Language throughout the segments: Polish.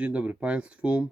Dzień dobry Państwu.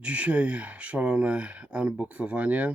Dzisiaj szalone unboxowanie.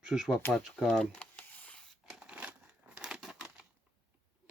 Przyszła paczka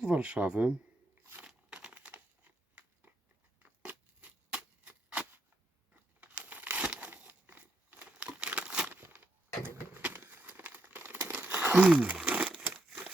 z Warszawy.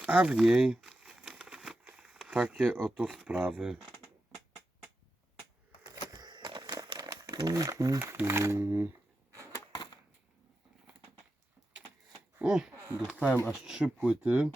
A w niej takie oto sprawy. O, dostałem aż trzy płyty.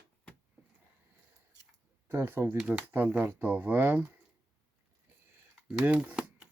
Te są widzę standardowe. Więc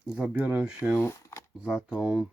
zabiorę się za tą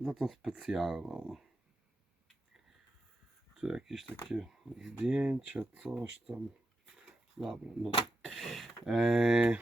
za tą specjalną. Tu jakieś takie zdjęcia, coś tam. Dobra, no. Eee,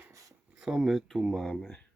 co my tu mamy?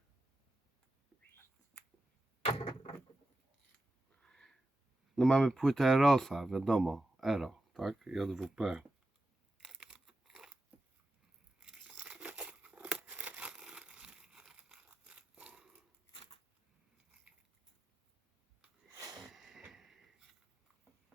No mamy płytę Erosa, wiadomo, Ero, tak? JWP.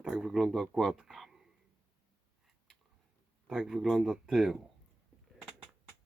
Tak wygląda okładka. Tak wygląda tył.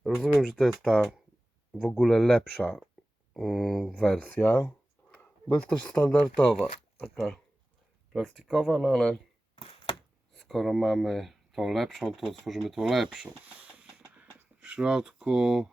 Rozumiem, że to jest ta w ogóle lepsza mm, wersja, bo jest też standardowa, taka plastikowa, no ale skoro mamy tą lepszą, to otworzymy tą lepszą. W środku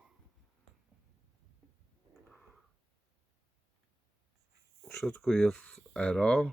w środku jest Aero.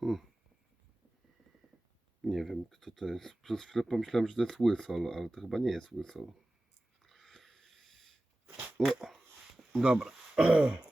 Hmm. Nie wiem kto to jest. Przez chwilę pomyślałem, że to jest Łysol, ale to chyba nie jest Łysol. No, dobra.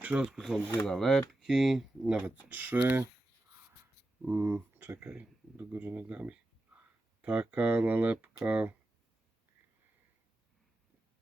W środku są dwie nalepki, nawet trzy. Mm, czekaj, do góry nogami. Taka nalepka.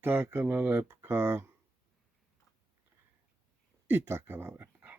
Taka nalepka. I taka nalepka.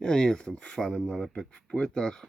Ja nie jestem fanem nalepek w płytach,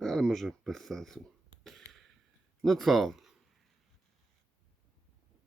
ale może bez sensu. No co?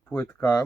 Płytka.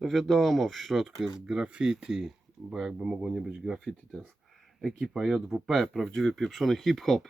No wiadomo, w środku jest graffiti, bo jakby mogło nie być graffiti, to jest ekipa JWP, prawdziwy pieprzony hip-hop.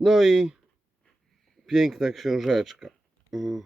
No i piękna książeczka. Mm.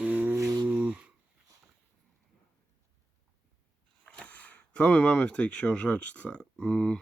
Mm. Co my mamy w tej książeczce? Mm.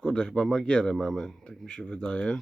Kurde, chyba magierę mamy, tak mi się wydaje.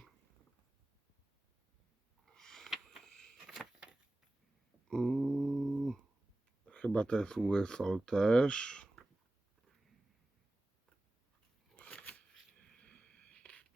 Chyba to jest łysol też.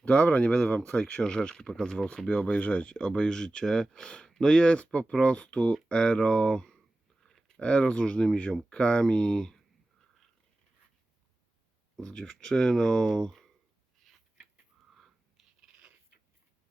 Dobra, nie będę wam całej książeczki pokazywał sobie obejrzeć, obejrzycie. No jest po prostu ero, ero z różnymi ziomkami, z dziewczyną.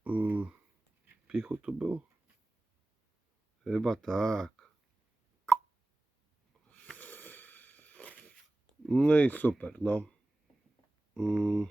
Mm, Pichu tu był? Chyba tak. No i super, no. Mm.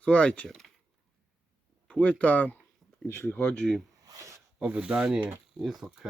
Słuchajcie, płyta, jeśli chodzi o wydanie, jest ok,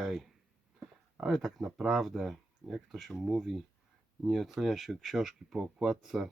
ale tak naprawdę, jak to się mówi, nie ocenia się książki po okładce,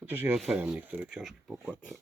chociaż ja oceniam niektóre książki po okładce.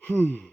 Hmm.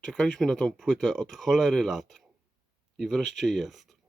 Czekaliśmy na tą płytę od cholery lat i wreszcie jest.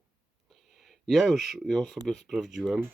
Ja już ją sobie sprawdziłem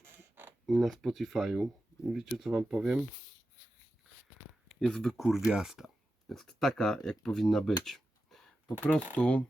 na Spotify'u. Wiecie co wam powiem? Jest wykurwiasta. Jest taka, jak powinna być. Po prostu,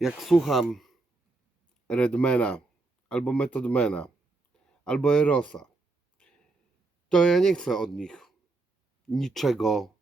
jak słucham Redmana, albo Methodmana, albo Erosa, to ja nie chcę od nich niczego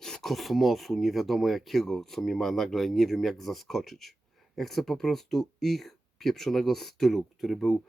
z kosmosu, nie wiadomo jakiego, co mnie ma nagle nie wiem jak zaskoczyć. Ja chcę po prostu ich pieprzonego stylu, który był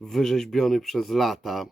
wyrzeźbiony przez lata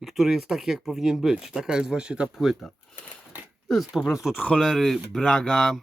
i który jest taki jak powinien być. Taka jest właśnie ta płyta. To jest po prostu od cholery braga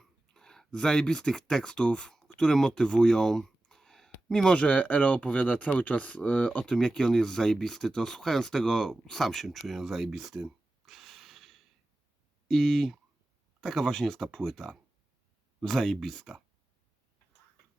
zajebistych tekstów, które motywują. Mimo, że Ero opowiada cały czas e, o tym, jaki on jest zajebisty, to słuchając tego sam się czuję zajebisty. I taka właśnie jest ta płyta. Zajebista.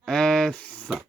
Essa.